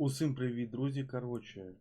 Усім привіт, друзі. Короче,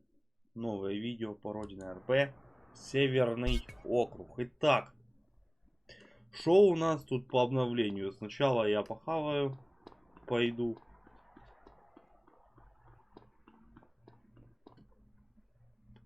новое видео по родине РП. Северный округ. Итак, что у нас тут по обновлению? Сначала я похаваю, пойду.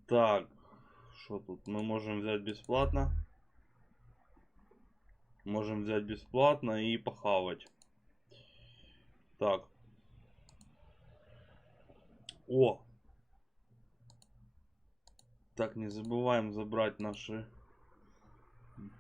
Так, что тут? Мы можем взять бесплатно. Можем взять бесплатно и похавать. Так. о! Так, не забываем забрать наши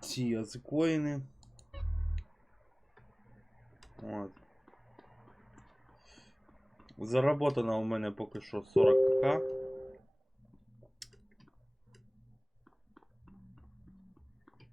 ці коїни. От. Заработано у мене поки що 40к.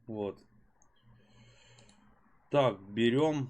Вот. Так, берем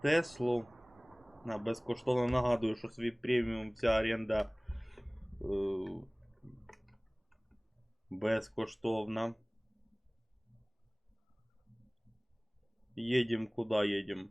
Теслу. На безкоштовно нагадую, що свій преміум ця оренда е, безкоштовна. Едем куда едем?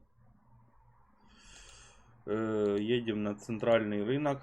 Е, на центральний ринок.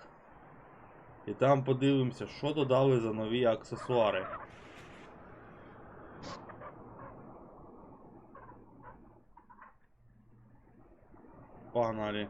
І там подивимося, що додали за нові аксесуари. Погнали.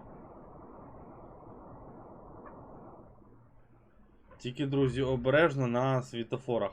Тільки, друзі, обережно на світофорах.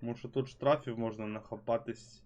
Тому що тут штрафів можна нахапатись.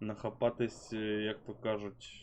Нахапатись, е, як то кажуть.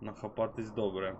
Нахапатись добре.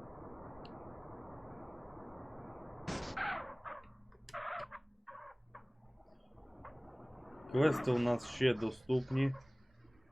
Квести у нас ще доступні.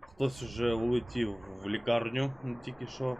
Хтось вже улетів в лікарню, тільки що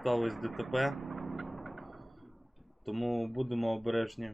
сталося ДТП. Тому будемо обережні.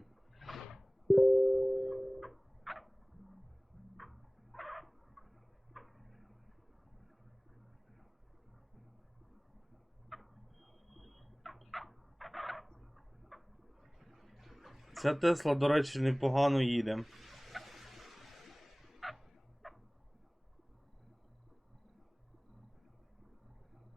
Ця Тесла, до речі, непогано їде.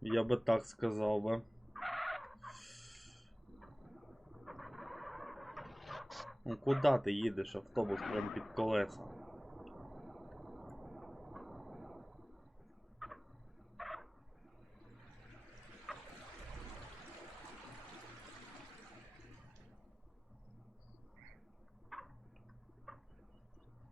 Я би так сказав би. Ну куди ти їдеш, автобус прям під колеса?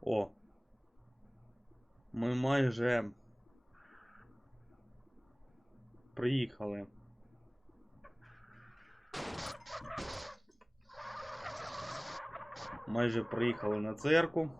О. Ми майже приїхали. Майже приїхали на церкву.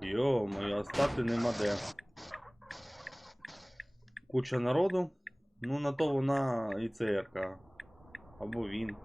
Йо, моя стати нема де. Куча народу. Ну, на то вона і церква. Або він.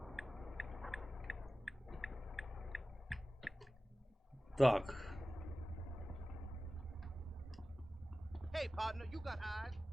Так. Hey, partner, you got eyes.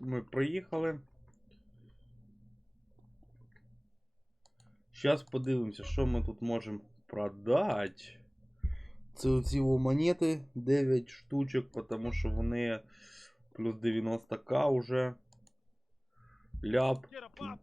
You Ми приїхали. Зараз подивимося, що ми тут можемо продати. Це во монети 9 штучок, тому що вони плюс 90к уже. Ляп.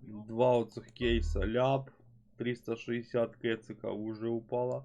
Два оцих кейса ляп. 360 кецика уже упала.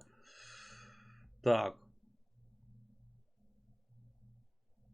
Так.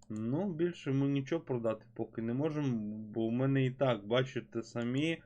Ну, більше ми нічого продати поки не можемо, бо у мене і так, бачите самі.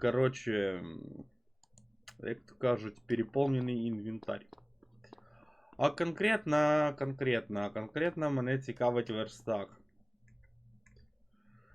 Коротше, як то кажуть, переповнений інвентар. А конкретно, конкретно, конкретно мене цікавить верстак.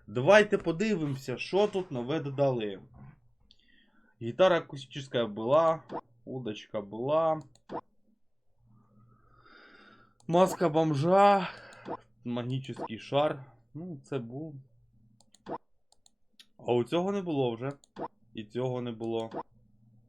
Давайте подивимося, що тут нове додали. Гитара акустическая была, удочка была. Маска бомжа, магнічний шар. Ну, це був. А у цього не було вже. І цього не було.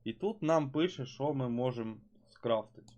І тут нам пише, що ми можемо скрафтити.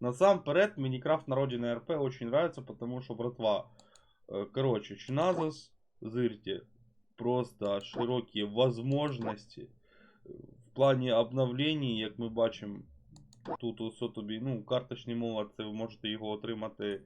Насамперед, мені крафт на РП очень нравится, потому что, братва, э, короче, Чиназас, зырьте, просто широкие возможности в плані обновлений, як ми бачимо, Тут усе тобі, ну, карточні мова, це ви можете його отримати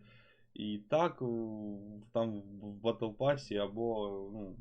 і так, в- там в Pass, або, ну,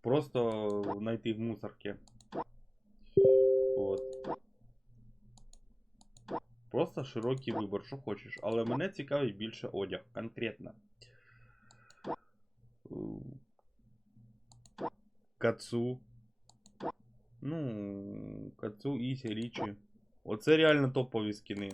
просто знайти в мусорці. От. Просто широкий вибір, що хочеш. Але мене цікавить більше одяг, конкретно. Е, Кацу. Ну, Кацу, Ісі, Річі. Оце реально топові скини.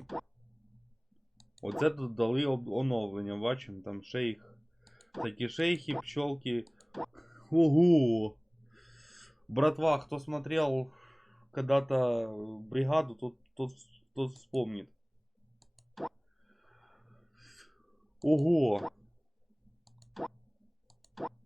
Оце дали оновлення, бачимо, там шейх. Такі шейхи, пчелки. Ого! Братва, кто смотрел когда-то бригаду, тот, тот, тот вспомнит. Ого!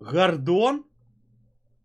Гордон?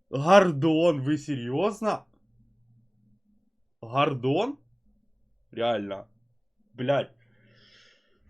Гордон, вы серьезно? Гордон? Реально. Блять.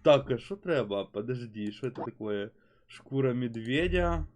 Так, а що треба? Подожди, що це таке? Шкура медведя.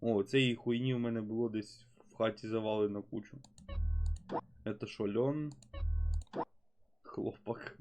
О, цієї хуйні у мене було десь в хаті завалено кучу. Это що, льон? Хлопок.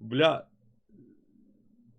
Бля.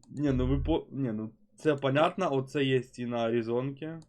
Не, ну ви по. Не, ну це понятно, оце є і на Аризонке.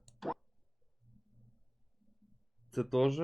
Це теж.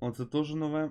Оце теж нове.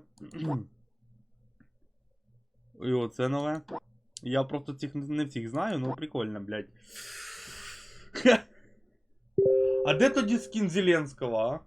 І оце нове. Я просто цих не не всіх знаю, ну прикольно, блядь. А де тоді скін Зеленського, а?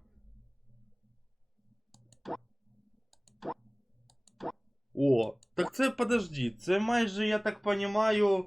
О, так це подожди, це майже, я так понимаю,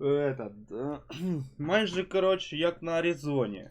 е, этот, е, майже, коротше, як на Аризоні.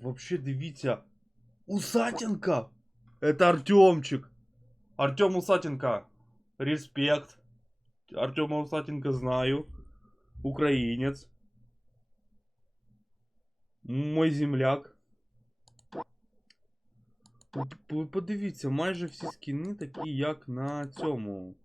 Вообще, дивіться, Усатенко! Это Артемчик. Артем Усатенко. Респект. Артема Усатенко знаю. Українець. Мой земляк. Ви п- Подивіться, майже всі скіни такі, як на цьому.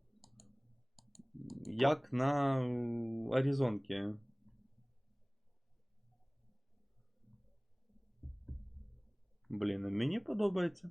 Як на е, Блін, а мені подобається.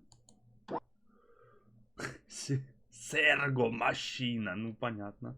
Се- Серго машина, ну понятно.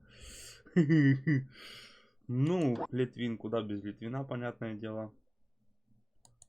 Ну, Литвин, куда без Литвина, понятное дело.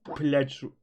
Блять, шу...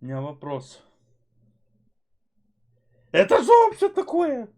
У меня вопрос. Это же вообще такое?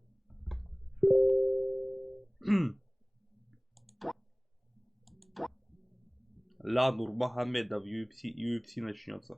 Ля Нурмагомедов UFC, UFC начнется.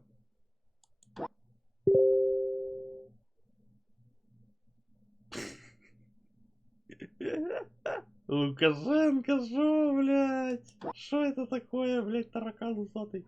Лукашенко, шо, блядь? Что это такое, блядь, таракан усатый?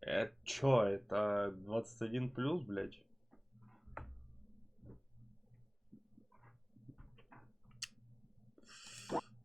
Это чё, это 21 плюс, блядь?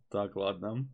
Так, ладно.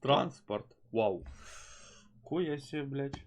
Транспорт. Вау. Хуя себе, блядь.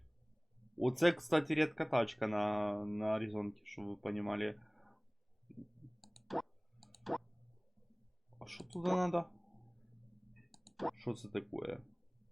Оце, кстати, редка тачка на, на Аризонке, чтобы вы понимали. А что туда надо? Что это такое?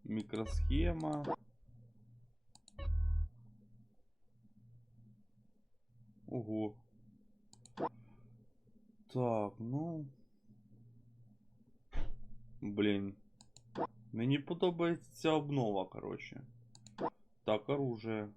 Микросхема. Ого. Так, ну. Блін. Мені подобається ця обнова, коротше. Так, оружие.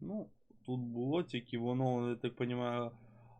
Ну, тут було тільки воно, я так понимаю,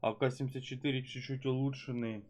АК-74 чуть-чуть улучшений.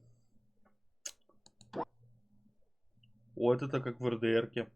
О, это как в РДРке.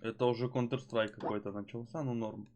Это уже Counter-Strike какой-то начался, ну норм.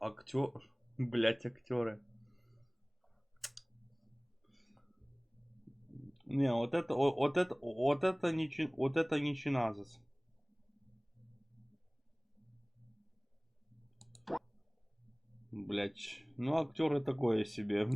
Актер... Блять, актеры. Не, вот это, вот это, вот это не, вот это не чиназис. Блять, ну актеры такое себе.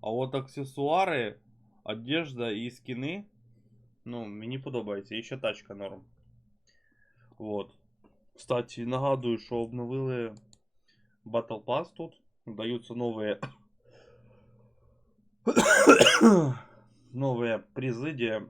А вот аксессуары, одежда и скины. ну, мне не І Еще тачка норм. Вот. Кстати, нагадую, що обновили Battle Pass тут. Даются новые новые призы, где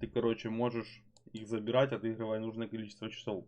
ты, короче, можешь их забирать, отыгрывая нужное количество часов.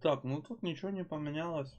Так, ну тут ничего не поменялось.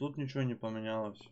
Тут ничего не поменялось.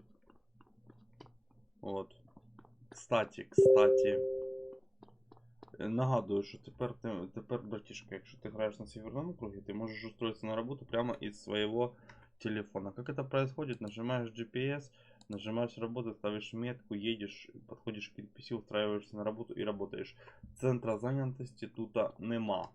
Вот. Кстати, кстати. е, Нагадую, що тепер, ти, тепер, братішка, якщо ти граєш на северном округе, ты можешь устроиться на работу прямо из своего телефона. Как это происходит? Нажимаешь GPS, нажимаешь работу, ставишь метку, едешь, подходишь к NPC, устраиваешься на работу и работаешь. Центра занятости тут нема.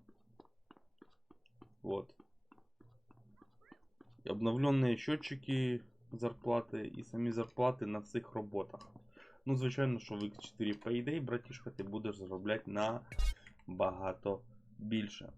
Вот. Обновленные счетчики зарплати і самі зарплати на всіх роботах. Ну, звичайно, що в X4 Payday, братішка, ти будеш заробляти набагато більше.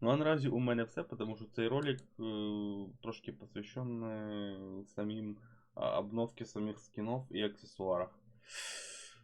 Ну а наразі у мене все, тому що цей ролик е, трошки посвящений самим обновці самих скінов і аксесуарах.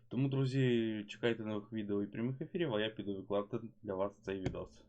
Тому, друзі, чекайте нових відео і прямих ефірів, а я піду викладати для вас цей відос.